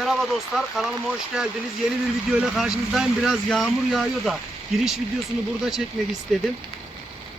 merhaba dostlar. Kanalıma hoş geldiniz. Yeni bir video ile karşınızdayım. Biraz yağmur yağıyor da giriş videosunu burada çekmek istedim.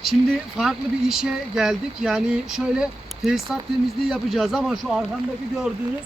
Şimdi farklı bir işe geldik. Yani şöyle tesisat temizliği yapacağız ama şu arkamdaki gördüğünüz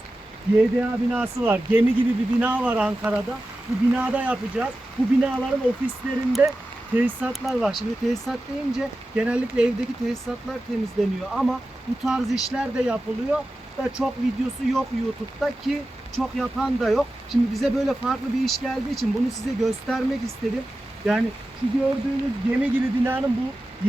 YDA binası var. Gemi gibi bir bina var Ankara'da. Bu binada yapacağız. Bu binaların ofislerinde tesisatlar var. Şimdi tesisat deyince genellikle evdeki tesisatlar temizleniyor ama bu tarz işler de yapılıyor ve çok videosu yok YouTube'da ki çok yapan da yok. Şimdi bize böyle farklı bir iş geldiği için bunu size göstermek istedim. Yani şu gördüğünüz gemi gibi binanın bu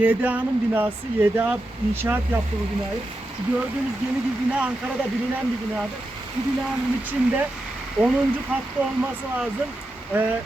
YDA'nın binası. YDA inşaat yaptı bu binayı. Şu gördüğünüz gemi gibi bina Ankara'da bilinen bir binadır. Bu binanın içinde 10. katta olması lazım. Ee,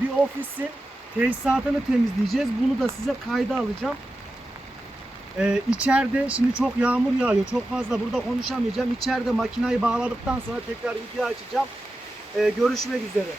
bir ofisin tesisatını temizleyeceğiz. Bunu da size kayda alacağım. Ee, içeride şimdi çok yağmur yağıyor. Çok fazla burada konuşamayacağım. İçeride makinayı bağladıktan sonra tekrar video açacağım. Ee, görüşmek üzere.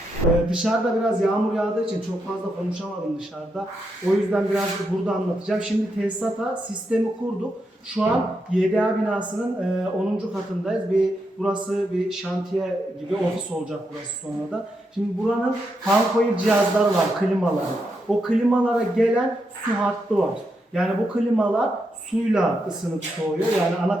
Ee, dışarıda biraz yağmur yağdığı için çok fazla konuşamadım dışarıda. O yüzden biraz da burada anlatacağım. Şimdi tesisata sistemi kurduk. Şu an YDA binasının e, 10. katındayız. Bir burası bir şantiye gibi ofis olacak burası sonra da. Şimdi buranın halkoil cihazları var, klimaları. O klimalara gelen su hattı var. Yani bu klimalar suyla ısınıp soğuyor. Yani ana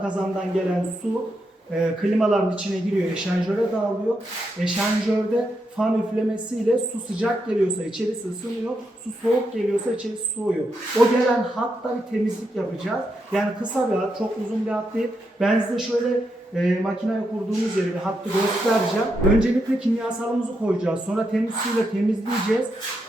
kazandan gelen su e, klimaların içine giriyor, eşanjöre dağılıyor. Eşanjörde fan üflemesiyle su sıcak geliyorsa içerisi ısınıyor, su soğuk geliyorsa içerisi soğuyor. O gelen hatta bir temizlik yapacağız. Yani kısa bir hat, çok uzun bir hat değil. Ben size şöyle e, makinayı kurduğumuz yeri bir hattı göstereceğim. Öncelikle kimyasalımızı koyacağız. Sonra temiz suyla temizleyeceğiz.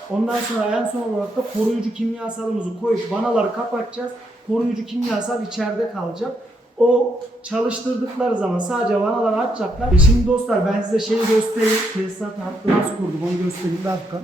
Ondan sonra en son olarak da koruyucu kimyasalımızı koyup vanaları kapatacağız. Koruyucu kimyasal içeride kalacak. O çalıştırdıkları zaman sadece vanaları açacaklar. E şimdi dostlar ben size şeyi göstereyim. Tesisat hattı nasıl kurduk onu göstereyim bir dakika.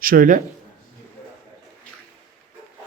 Şöyle.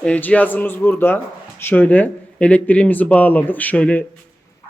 E, cihazımız burada. Şöyle elektriğimizi bağladık. Şöyle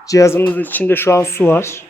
cihazımızın içinde şu an su var.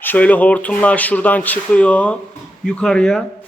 Şöyle hortumlar şuradan çıkıyor yukarıya.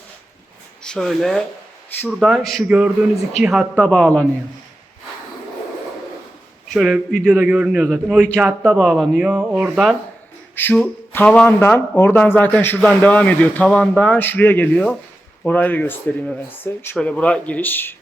Şöyle şuradan şu gördüğünüz iki hatta bağlanıyor. Şöyle videoda görünüyor zaten. O iki hatta bağlanıyor. Oradan şu tavandan, oradan zaten şuradan devam ediyor. Tavandan şuraya geliyor. Orayı da göstereyim ben size. Şöyle bura giriş.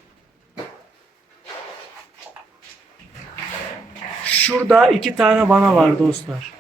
Şurada iki tane vana var dostlar.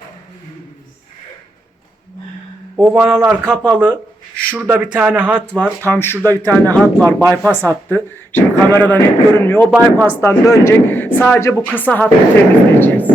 O vanalar kapalı. Şurada bir tane hat var. Tam şurada bir tane hat var. Bypass hattı. Şimdi kameradan net görünmüyor. O bypass'tan dönecek. Sadece bu kısa hattı temizleyeceğiz.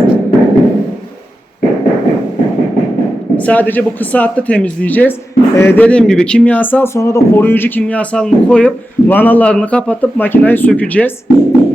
Sadece bu kısa hattı temizleyeceğiz. Ee, dediğim gibi kimyasal sonra da koruyucu kimyasalını koyup vanalarını kapatıp makinayı sökeceğiz.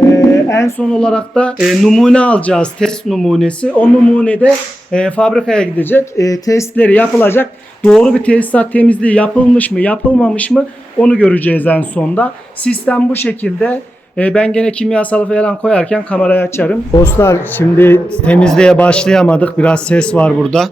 Ee, en son olarak da e, numune alacağız. Test numunesi. O numunede e, fabrikaya gidecek. E, testleri yapılacak. Doğru bir tesisat temizliği yapılmış mı yapılmamış mı onu göreceğiz en sonda. Sistem bu şekilde. E, ben gene kimyasalı falan koyarken kamerayı açarım. Dostlar şimdi temizliğe başlayamadık. Biraz ses var burada.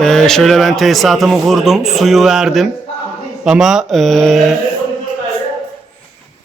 Ee, şöyle ben tesisatımı kurdum, suyu verdim. Ama ee,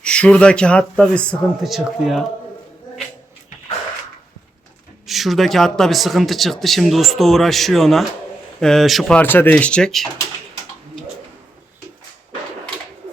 şuradaki hatta bir sıkıntı çıktı ya. Şuradaki hatta bir sıkıntı çıktı. Şimdi usta uğraşıyor ona. Ee, şu parça değişecek.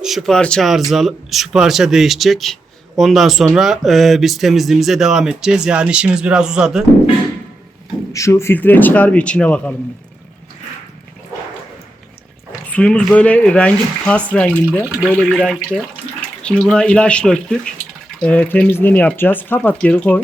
Şu parça arızalı, şu parça değişecek. Ondan sonra ee, biz temizliğimize devam edeceğiz. Yani işimiz biraz uzadı. Şu filtre çıkar bir içine bakalım. Suyumuz böyle rengi pas renginde. Böyle bir renkte. Şimdi buna ilaç döktük. Ee, temizliğini yapacağız. Kapat geri koy.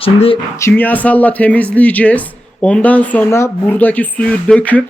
Şimdi kimyasalla temizleyeceğiz. Ondan sonra buradaki suyu döküp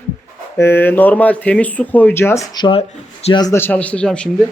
e, normal temiz su koyacağız. Şu an cihazı da çalıştıracağım şimdi.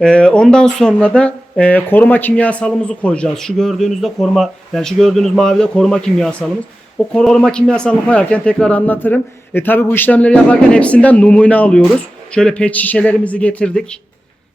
Ee, ondan sonra da e, koruma kimyasalımızı koyacağız. Şu gördüğünüzde koruma, yani şu gördüğünüz mavide koruma kimyasalımız. O koruma kimyasalını koyarken tekrar anlatırım. E, tabii bu işlemleri yaparken hepsinden numune alıyoruz. Şöyle pet şişelerimizi getirdik.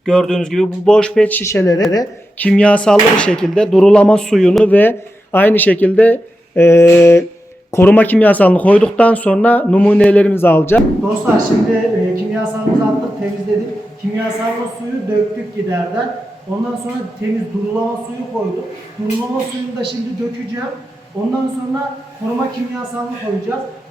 Gördüğünüz gibi bu boş pet şişelere kimyasallı bir şekilde durulama suyunu ve aynı şekilde e, koruma kimyasalını koyduktan sonra numunelerimizi alacağız. Dostlar şimdi e, kimyasalımızı attık, temizledik. Kimyasallı suyu döktük giderden. Ondan sonra temiz durulama suyu koyduk. Durulama suyunu da şimdi dökeceğim. Ondan sonra koruma kimyasalını koyacağız.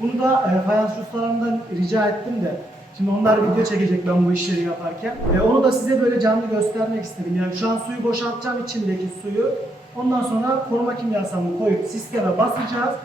Bunu da e, fayans ustalarından rica ettim de. Şimdi onlar video çekecek ben bu işleri yaparken. E, onu da size böyle canlı göstermek istedim. Yani şu an suyu boşaltacağım içindeki suyu. Ondan sonra koruma kimyasalını koyup sisteme basacağız.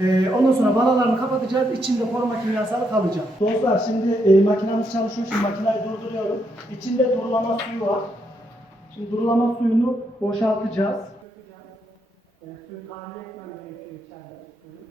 E, ondan sonra valalarını kapatacağız. İçinde koruma kimyasalı kalacak. Dostlar şimdi e, makinamız çalışıyor. Şimdi makinayı durduruyorum. İçinde durulama suyu var. Şimdi durulama suyunu boşaltacağız. E, suyu tahliye etmem gerekiyor içeride suyu.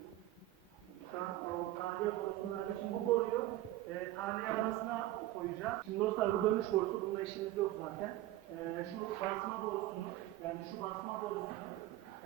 Şu an tahliye borusunu şimdi bu boruyu e, tahliye arasına koyacağız. Şimdi dostlar bu dönüş borusu, bununla işimiz yok zaten. E, şu basma borusunu, yani şu basma borusunu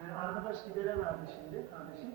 e, arkadaş gidere verdi şimdi kardeşim.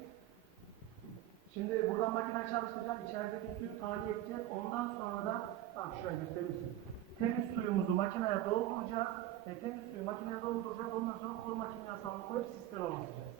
Şimdi buradan makine çalıştıracağım, içerideki suyu tahliye edeceğiz. Ondan sonra da, tamam şöyle göstereyim. Temiz suyumuzu makineye dolduracağız. E, temiz suyu makineye dolduracağız. Ondan sonra koruma kimyasalını koyup sisteme basacağız.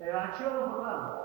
E, açıyorum buradan.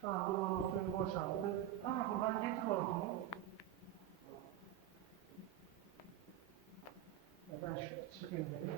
Şu an durmanın suyunu boşalttı. Tamam buradan getir hortumu. Ya Ben şu çıkayım dedim.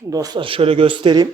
Şimdi dostlar şöyle göstereyim.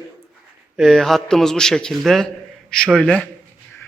E, hattımız bu şekilde. Şöyle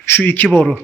şu iki boru.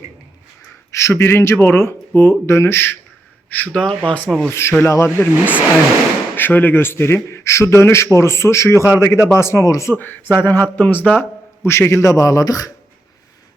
Şu birinci boru bu dönüş. Şu da basma borusu. Şöyle alabilir miyiz? Aynen. Şöyle göstereyim. Şu dönüş borusu, şu yukarıdaki de basma borusu. Zaten hattımızda bu şekilde bağladık.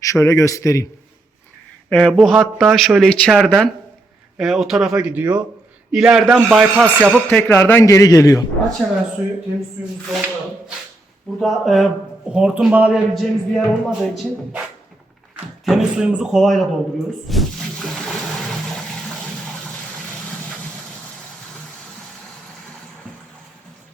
Şöyle göstereyim. E, bu hatta şöyle içeriden e, o tarafa gidiyor. İleriden bypass yapıp tekrardan geri geliyor. Aç hemen suyu, temiz suyumuzu dolduralım. Burada e, hortum bağlayabileceğimiz bir yer olmadığı için temiz suyumuzu kovayla dolduruyoruz.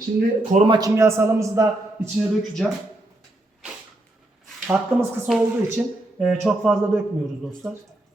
Şimdi koruma kimyasalımızı da içine dökeceğim. Hattımız kısa olduğu için e, çok fazla dökmüyoruz dostlar.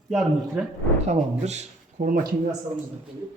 Yarım litre tamamdır. Koruma kimyasalımızı da koyduk.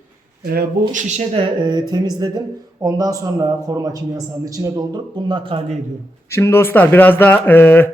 E, bu şişe de e, temizledim. Ondan sonra koruma kimyasalının içine doldurup bununla tahliye ediyorum. Şimdi dostlar biraz da e,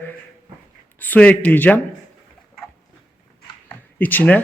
su ekleyeceğim. İçine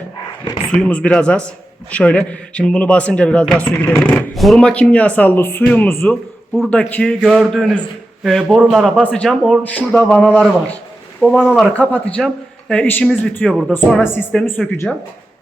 suyumuz biraz az. Şöyle şimdi bunu basınca biraz daha su gidebilir. Koruma kimyasallı suyumuzu buradaki gördüğünüz e, borulara basacağım. Or, şurada vanaları var. O vanaları kapatacağım. E, işimiz bitiyor burada. Sonra sistemi sökeceğim.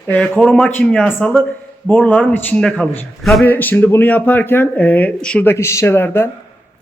E, koruma kimyasalı boruların içinde kalacak. Tabii şimdi bunu yaparken e, şuradaki şişelerden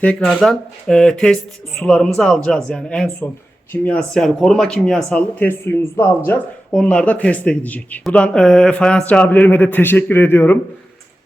tekrardan e, test sularımızı alacağız yani en son kimyasal koruma kimyasallı test suyumuzu da alacağız. Onlar da teste gidecek. Buradan e, fayansçı abilerime de teşekkür ediyorum.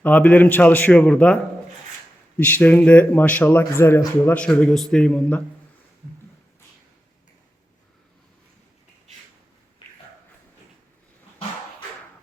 Abilerim çalışıyor burada. İşlerini de maşallah güzel yapıyorlar. Şöyle göstereyim onu da.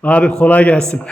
Abi kolay gelsin.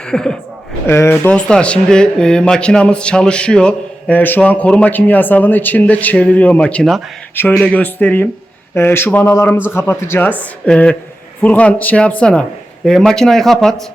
Ee, dostlar şimdi e, makinamız çalışıyor. Ee, şu an koruma kimyasalını içinde çeviriyor makina. Şöyle göstereyim. Ee, şu vanalarımızı kapatacağız. Ee, Furkan şey yapsana. Ee, makinayı kapat.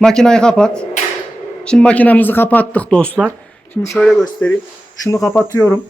Makinayı kapat. Şimdi makinamızı kapattık dostlar. Şimdi şöyle göstereyim. Şunu kapatıyorum.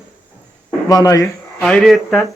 Vanayı. Ayrıyetten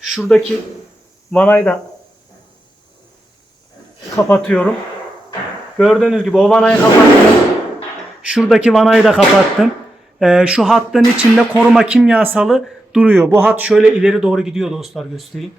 şuradaki vanayı da kapatıyorum. Gördüğünüz gibi o vanayı kapattım. Şuradaki vanayı da kapattım. Ee, şu hattın içinde koruma kimyasalı duruyor. Bu hat şöyle ileri doğru gidiyor dostlar göstereyim.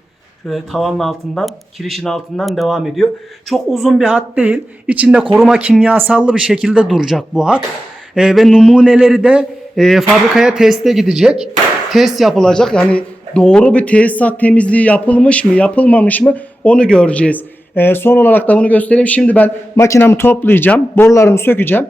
Şöyle tavanın altından, kirişin altından devam ediyor. Çok uzun bir hat değil. İçinde koruma kimyasallı bir şekilde duracak bu hat. Ee, ve numuneleri de e, fabrikaya teste gidecek. Test yapılacak. Yani doğru bir tesisat temizliği yapılmış mı, yapılmamış mı onu göreceğiz. Ee, son olarak da bunu göstereyim. Şimdi ben makinamı toplayacağım. Borularımı sökeceğim.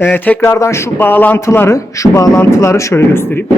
Ee, tekrardan şu bağlantıları, şu bağlantıları şöyle göstereyim.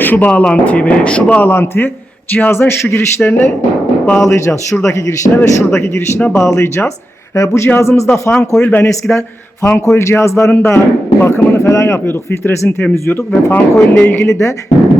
Şu bağlantıyı ve şu bağlantıyı cihazın şu girişlerine bağlayacağız. Şuradaki girişine ve şuradaki girişine bağlayacağız. Ee, bu cihazımızda fan coil. Ben eskiden fan coil cihazların da bakımını falan yapıyorduk. Filtresini temizliyorduk ve fan coil ile ilgili de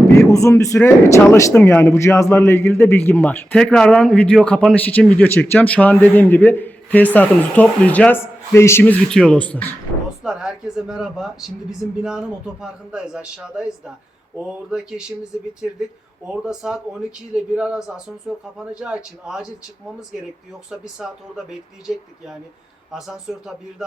bir uzun bir süre çalıştım yani bu cihazlarla ilgili de bilgim var. Tekrardan video kapanış için video çekeceğim. Şu an dediğim gibi tesisatımızı toplayacağız ve işimiz bitiyor dostlar. Dostlar herkese merhaba. Şimdi bizim binanın otoparkındayız aşağıdayız da. Oradaki işimizi bitirdik. Orada saat 12 ile 1 arası asansör kapanacağı için acil çıkmamız gerekti. Yoksa bir saat orada bekleyecektik yani. Asansör tabi 1'de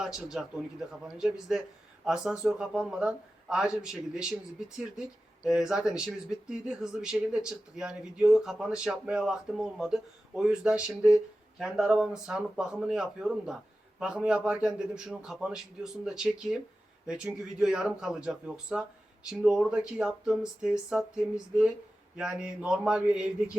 açılacaktı 12'de kapanınca. Biz de asansör kapanmadan acil bir şekilde işimizi bitirdik. Ee, zaten işimiz bittiydi. Hızlı bir şekilde çıktık. Yani videoyu kapanış yapmaya vaktim olmadı. O yüzden şimdi kendi arabamın sunroof bakımını yapıyorum da. Bakımı yaparken dedim şunun kapanış videosunu da çekeyim. E, çünkü video yarım kalacak yoksa. Şimdi oradaki yaptığımız tesisat temizliği yani normal bir evdeki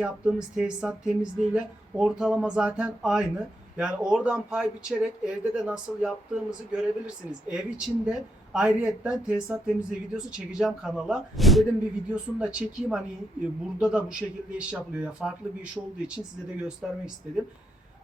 yaptığımız tesisat temizliğiyle ortalama zaten aynı. Yani oradan pay biçerek evde de nasıl yaptığımızı görebilirsiniz. Ev içinde ayrıyetten tesisat temizliği videosu çekeceğim kanala. Dedim bir videosunu da çekeyim hani e, burada da bu şekilde iş yapılıyor ya farklı bir iş olduğu için size de göstermek istedim.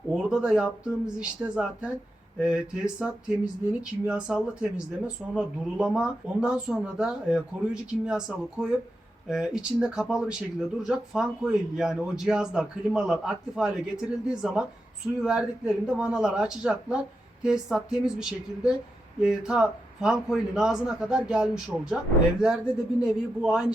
Orada da yaptığımız işte zaten e, tesisat temizliğini kimyasallı temizleme sonra durulama ondan sonra da e, koruyucu kimyasalı koyup e, içinde kapalı bir şekilde duracak fan coil yani o cihazlar klimalar aktif hale getirildiği zaman suyu verdiklerinde vanaları açacaklar tesisat temiz bir şekilde e, ta fan coil'in ağzına kadar gelmiş olacak. Evlerde de bir nevi bu aynı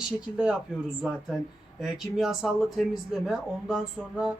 şekilde yapıyoruz zaten. E, kimyasallı temizleme ondan sonra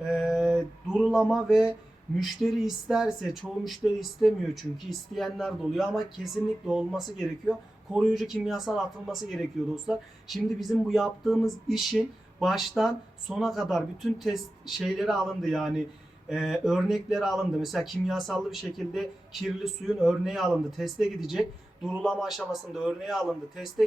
e, durulama ve müşteri isterse çoğu müşteri istemiyor çünkü isteyenler de oluyor ama kesinlikle olması gerekiyor. Koruyucu kimyasal atılması gerekiyor dostlar. Şimdi bizim bu yaptığımız işin baştan sona kadar bütün test şeyleri alındı yani e, örnekleri alındı. Mesela kimyasallı bir şekilde kirli suyun örneği alındı. Teste gidecek. Durulama aşamasında örneği alındı. Teste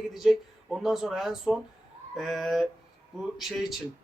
gidecek. Ondan sonra en son e, bu şey için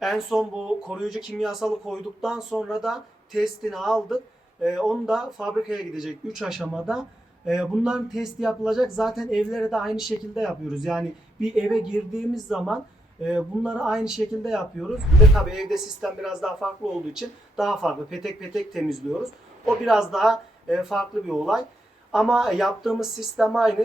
en son bu koruyucu kimyasalı koyduktan sonra da testini aldık. Ee, onu da fabrikaya gidecek 3 aşamada. Ee, bunların testi yapılacak. Zaten evlere de aynı şekilde yapıyoruz. Yani bir eve girdiğimiz zaman e, bunları aynı şekilde yapıyoruz. Bir de tabii evde sistem biraz daha farklı olduğu için daha farklı. Petek petek temizliyoruz. O biraz daha e, farklı bir olay. Ama yaptığımız sistem aynı.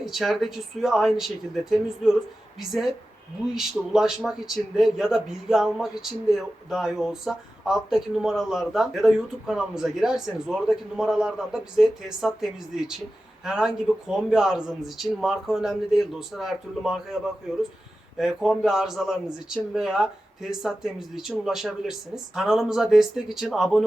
İçerideki suyu aynı şekilde temizliyoruz. Bize bu işte ulaşmak için de ya da bilgi almak için de dahi olsa alttaki numaralardan ya da YouTube kanalımıza girerseniz oradaki numaralardan da bize tesisat temizliği için herhangi bir kombi arızanız için marka önemli değil dostlar her türlü markaya bakıyoruz. E, kombi arızalarınız için veya tesisat temizliği için ulaşabilirsiniz. Kanalımıza destek için abone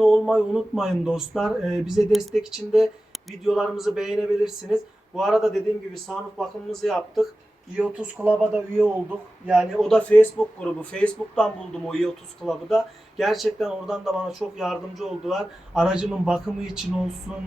olmayı unutmayın dostlar. E, bize destek için de videolarımızı beğenebilirsiniz. Bu arada dediğim gibi sunroof bakımımızı yaptık. i30 Club'a da üye olduk. Yani o da Facebook grubu. Facebook'tan buldum o i30 Club'ı da. Gerçekten oradan da bana çok yardımcı oldular. Aracımın bakımı için olsun,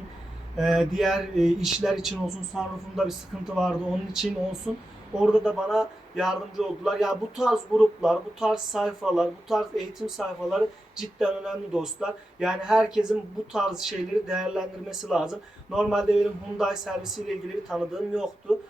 e, diğer e, işler için olsun, sunroof'umda bir sıkıntı vardı onun için olsun. Orada da bana yardımcı oldular. Yani bu tarz gruplar, bu tarz sayfalar, bu tarz eğitim sayfaları cidden önemli dostlar. Yani herkesin bu tarz şeyleri değerlendirmesi lazım. Normalde benim Hyundai servisiyle ilgili bir tanıdığım yoktu.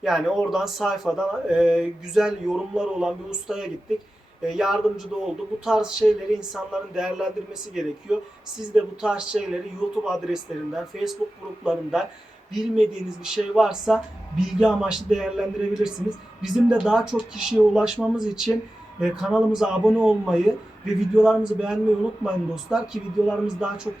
Yani oradan sayfadan e, güzel yorumlar olan bir ustaya gittik. E, yardımcı da oldu. Bu tarz şeyleri insanların değerlendirmesi gerekiyor. Siz de bu tarz şeyleri YouTube adreslerinden, Facebook gruplarından bilmediğiniz bir şey varsa bilgi amaçlı değerlendirebilirsiniz. Bizim de daha çok kişiye ulaşmamız için e, kanalımıza abone olmayı ve videolarımızı beğenmeyi unutmayın dostlar ki videolarımız daha çok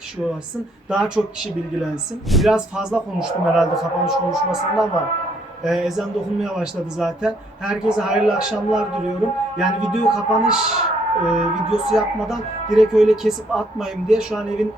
kişiye ulaşsın, daha çok kişi bilgilensin. Biraz fazla konuştum herhalde kapanış konuşmasında ama e, ezan dokunmaya başladı zaten. Herkese hayırlı akşamlar diliyorum. Yani videoyu kapanış e, videosu yapmadan direkt öyle kesip atmayayım diye şu an evin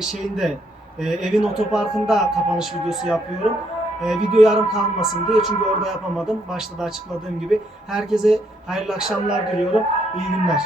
şeyinde e, evin otoparkında kapanış videosu yapıyorum. E, video yarım kalmasın diye çünkü orada yapamadım. Başta da açıkladığım gibi. Herkese hayırlı akşamlar diliyorum. İyi günler.